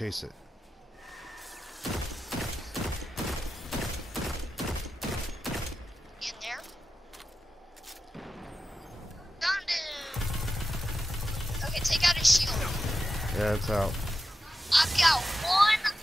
gotta chase it. In there. Found him. Okay, take out his shield. Yeah, it's out. I've got one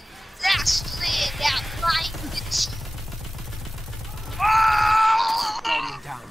last flint that might finish. Oh! Guardian down.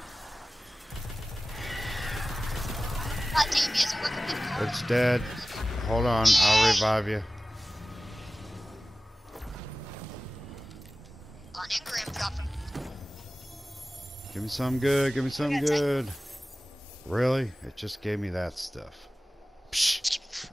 God damn, he hasn't It's dead. Hold on, I'll revive you. Me some good, give me some good. Really? It just gave me that stuff. Psh.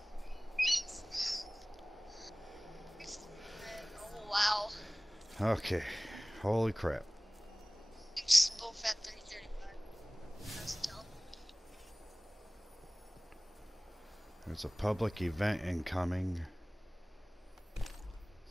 Oh, wow. Okay. Holy crap. It's both at 335. That's dumb. There's a public event incoming.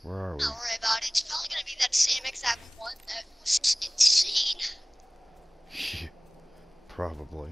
Where are we? Don't worry about it. It's probably gonna be that same exact one that was Probably.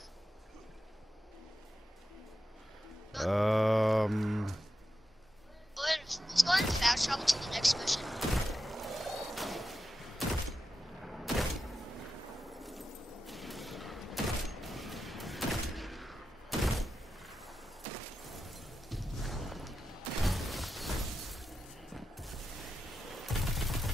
Um,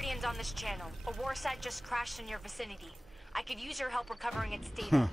Guardians on this channel, a Warsat just crashed in your vicinity. I could use your help recovering its data.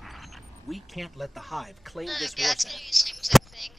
We can't let the Hive claim Uh, this war it's site. gonna use the same exact thing.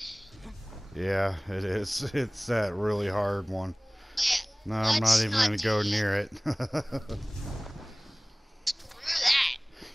Yeah, it is. It's that really hard one. No, I'm not Let's even not gonna go near it. screw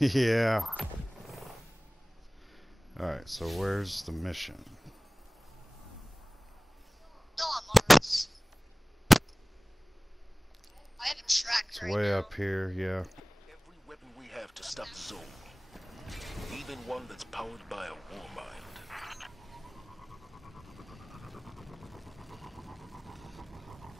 that. yeah. Alright, so where's the mission? No, I'm on this. I have a track It's way up here, yeah. Every weapon we have to stop Zone. Even one that's powered by a war mind.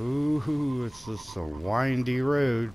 Ooh, it's just a windy road.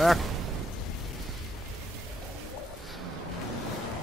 Ah.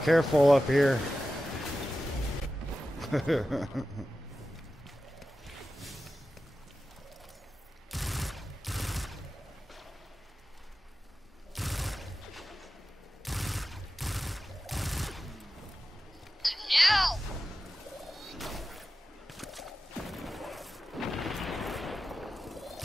Careful up here. No!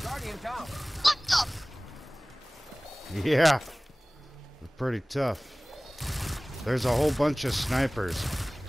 Guardian down. What the? yeah. It's pretty tough. There's a whole bunch of snipers.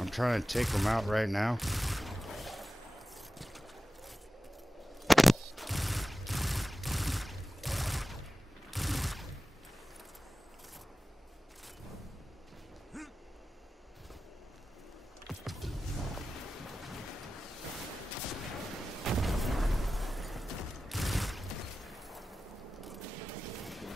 I'm trying to take them out right now.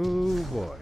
Oh boy.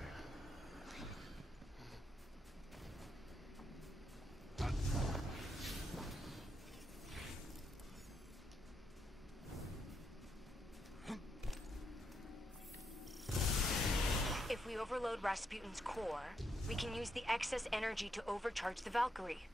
if we overload Rasputin's core, we can use the excess energy to overcharge the Valkyrie.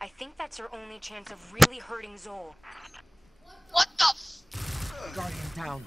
I think that's our only chance of really hurting Xol. What the? F Guardian down.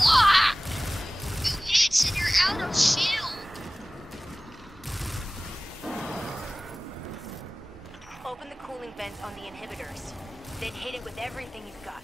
Ah! You hits and you're out of shield. Vents on the inhibitors. Then hit it with everything you've got.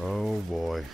Oh boy.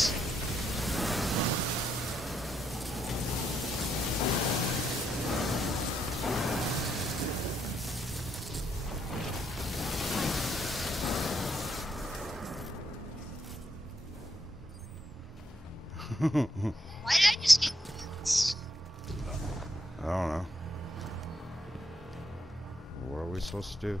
We supposed to do?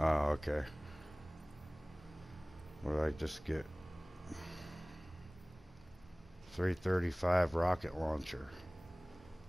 Oh, okay. Did I just get? 335 rocket launcher.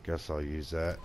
Guess I'll use that.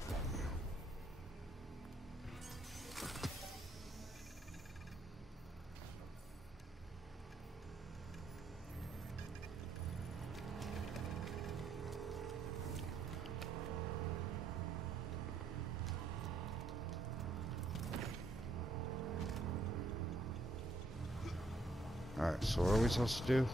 Supposed to do?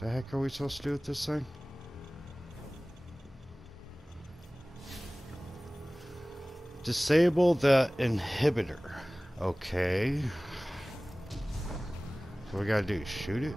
The heck are we supposed to do with this thing? Disable the inhibitor. Okay. So we gotta do? Shoot it?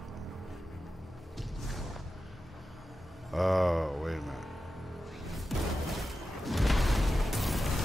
Oh, wait a minute.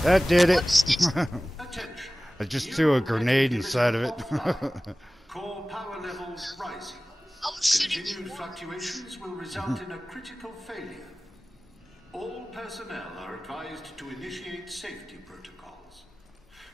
That did it. I just threw a grenade inside of it. Core power levels rising. Oh, I was shooting you. Continued fluctuations will result in a critical failure. All personnel are advised to initiate safety protocols.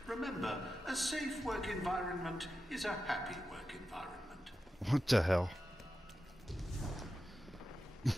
Remember, a safe work environment is a happy work environment. what the hell?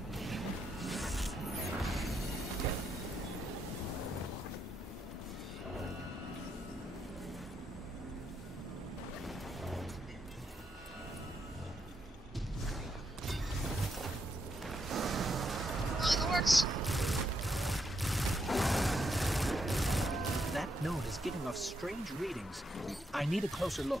closer look.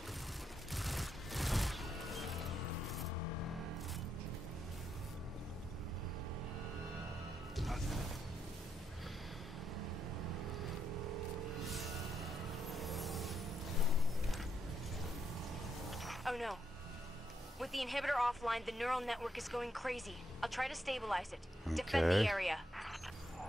Oh no. With the inhibitor offline, the neural network is going crazy. I'll try to stabilize it. Defend the area.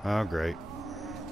Oh, great.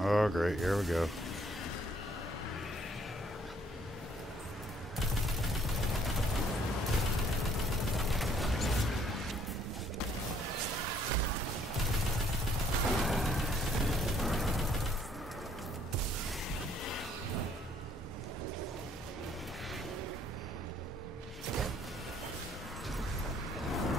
Oh, great. Here we go.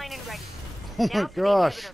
Online and ready. Oh my gosh.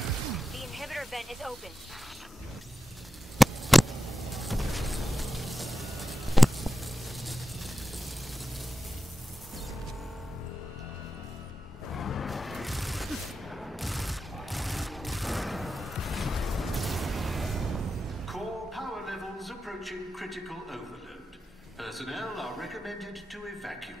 approaching critical overload. Personnel are recommended to evacuate.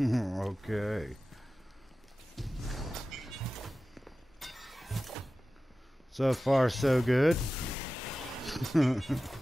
okay. So far, so good.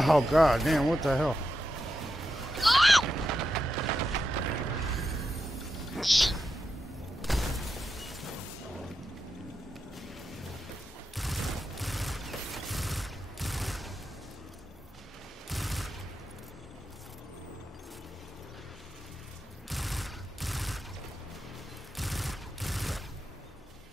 Oh god damn, what the hell?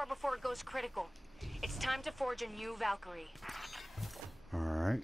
Core before it goes critical. It's time to forge a new Valkyrie. Alright.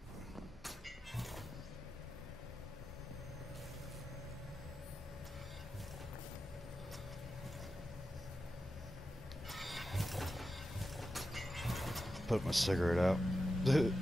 Put my cigarette out.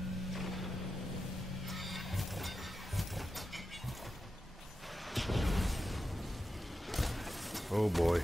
oh boy.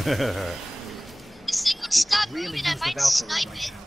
This thing would stop really moving, I might Valkyrie snipe right it. now.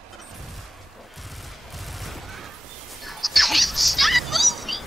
Stop moving!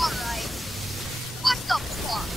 Alright. What the fuck?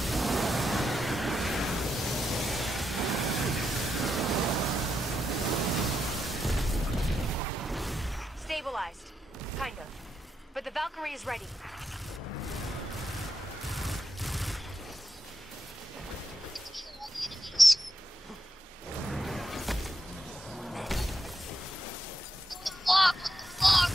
Stabilized. Kind of. But the Valkyrie is ready.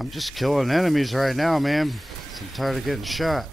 I'm just killing enemies right now, man. I'm tired of getting shot.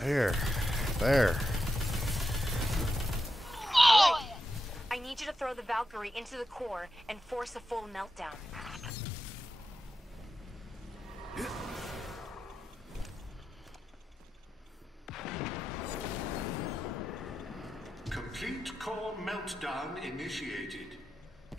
There. There. I need you to throw the Valkyrie into the core and force a full meltdown. Complete core meltdown initiated.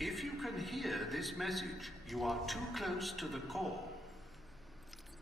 If you can hear this message, you are too close to the core.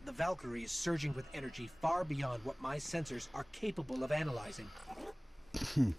The Valkyrie is surging with energy far beyond what my sensors are capable of analyzing.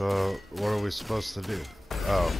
So, what are we supposed to do? Oh.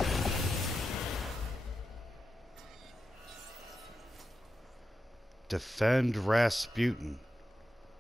Defend Rasputin.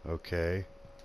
Okay.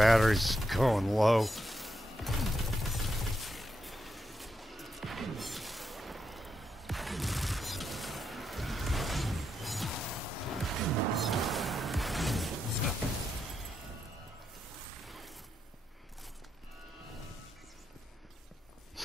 battery's going low.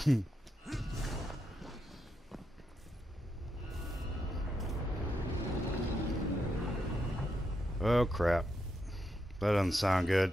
Hmm. oh crap. That doesn't sound good.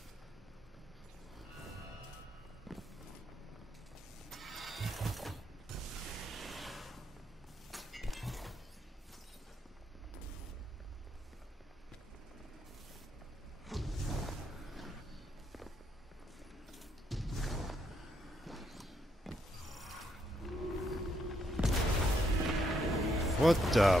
What the?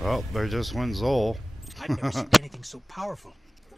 Well, there just went Xol. I've never seen anything so powerful.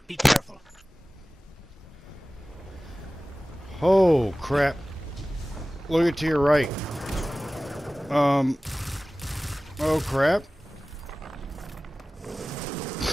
Be careful. Oh crap! Look it to your right. Um. Oh crap!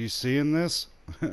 you seeing this?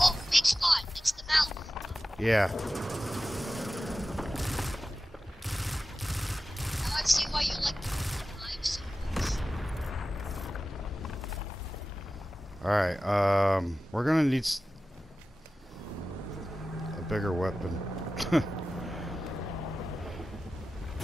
Oh, big spot. It's the mouth. yeah. Now I see why you like knives. All right. Um, we're gonna need bigger weapon.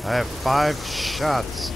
I have five shots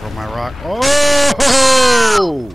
for my rock. Oh!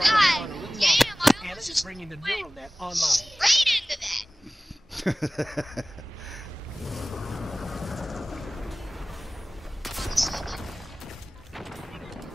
God damn, I Anna almost just bringing the went neural net online. straight into that.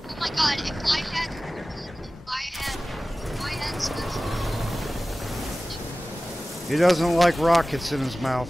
Oh my god, if I had, if I had, if I had special, he doesn't like rockets in his mouth.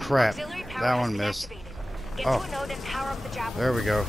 Crap. That one missed. Oh. to a node and power up the javelin. There we go.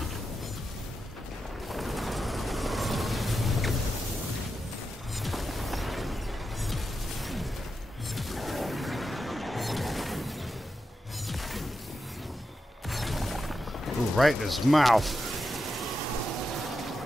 Ooh, right in his mouth.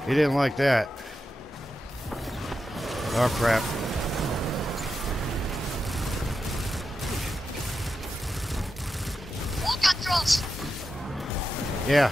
He didn't like that. Oh crap. Yeah. It.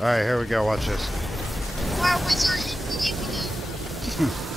Alright, here we go. Watch this. Wow, wizard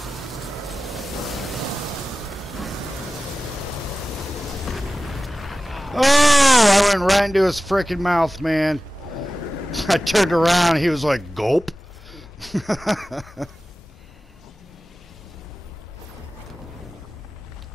Oh, I went right into his freaking mouth, man. I turned around, he was like, gulp.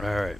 All right.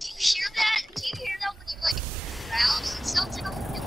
Do you hear that? Do you hear that when he like growls? It sounds like a fucking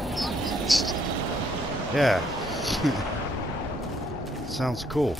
Yeah. Sounds cool.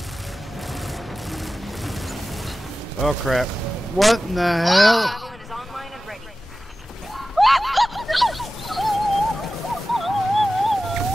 Oh crap. What in the hell? Javelin is online.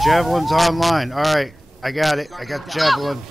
Javelin's online. All right. I got it. I got Javelin.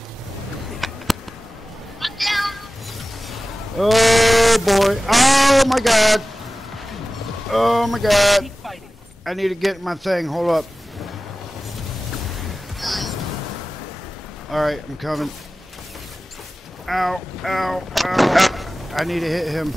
Oh boy. Oh my god. Oh my god. I need to get my thing. Hold up. All right, I'm coming. Ow, ow, ow. I need to hit him.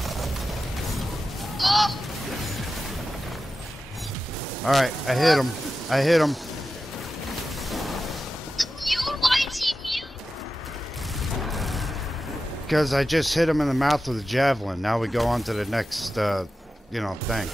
Oh, All right, I hit him. I hit him. Because I just hit him in the mouth with a javelin. Now we go on to the next, uh, you know, thing.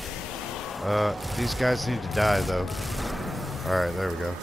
Uh, these guys need to die, though. Alright, there we go.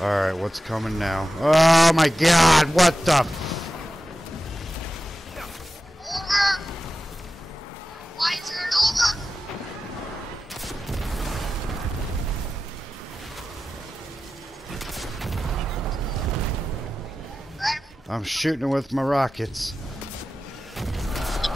Alright, what's coming now? Oh my god, what the I'm shooting with my rockets.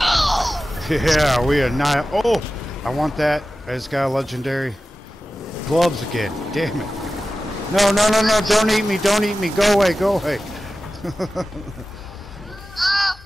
Oh. Yeah, we are not. Oh, I want that. I just got a legendary gloves again. Damn it. No, no, no, no. Don't eat me. Don't eat me. Go away. Go away. Oh!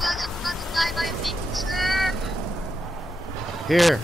God, I'm about to die by a big sir. Here.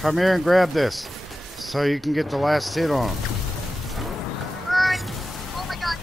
Come here and grab this. So you can get the last hit on him. Burn! My god!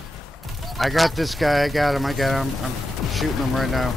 My I got this guy. I got him. I got him. I'm shooting him right now.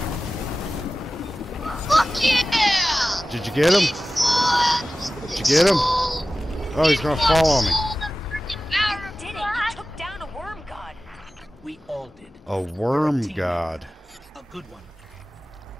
Fuck yeah! Did you get him? Did you get him? Oh, he's gonna fall on me. All did. A worm god. A good one.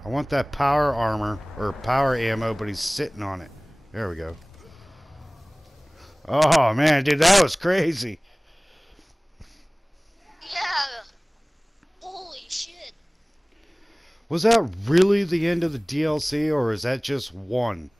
I want that power armor or power ammo, but he's sitting on it. There we go. Oh man, dude, that was crazy. Yeah. Holy shit. Was that really the end of the DLC, or is that just one?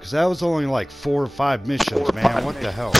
Because that was only like four or five missions, man. What the hell?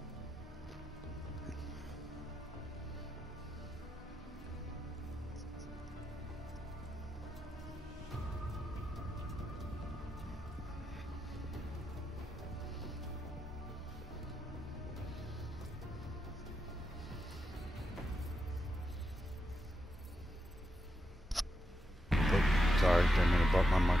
Sorry, didn't mean to bump my mic.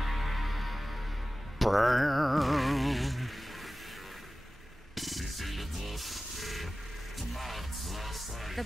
The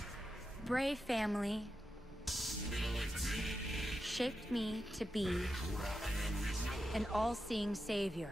Bray family shaped me to be an all seeing savior,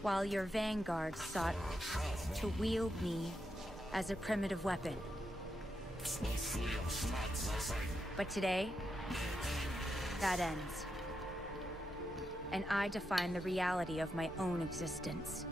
while your vanguard sought to wield me as a primitive weapon. But today, that ends. And I define the reality of my own existence.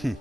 Hmm.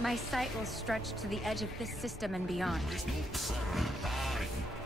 My sight will stretch to the edge of this system and beyond.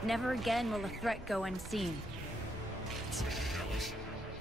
Never again will a threat go unseen.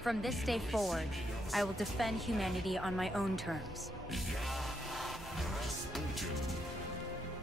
From this day forward, I will defend humanity on my own terms.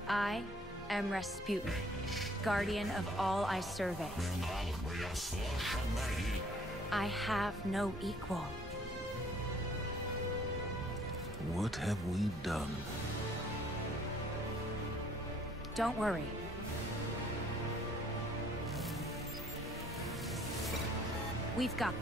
I am Rasputin, guardian of all I survey. I have no equal. What have we done? Don't worry. We've got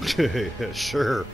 this. sure.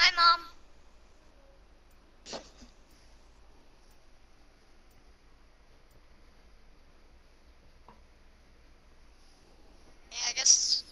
Hi, Mom. Yeah, I guess.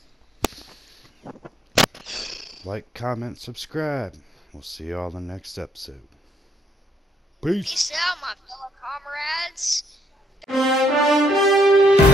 Like, comment, subscribe. We'll see you all in the next episode. Peace. Peace out, my fellow comrades.